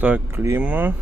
Так, кліма.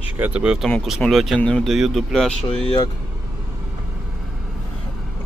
Чекайте, бо я в тому космольоті не вдаю до пляшу і як.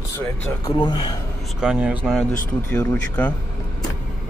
Цей так руль. Сканія знаю, десь тут є ручка.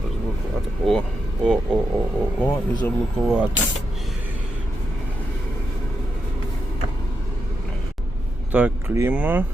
Розблокувати. О, о, о, о, о, о, і заблокувати. Так, кліма.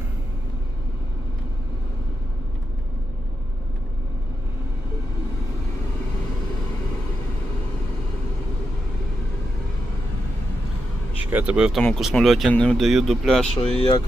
Чекайте, бо я в тому космольоті не вдаю до пляшу і як.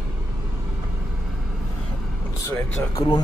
Цей так руль.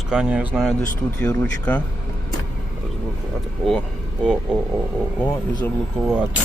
Сканія знаю, десь тут є ручка. Розблокувати. О, о, о, о, о, о, і заблокувати.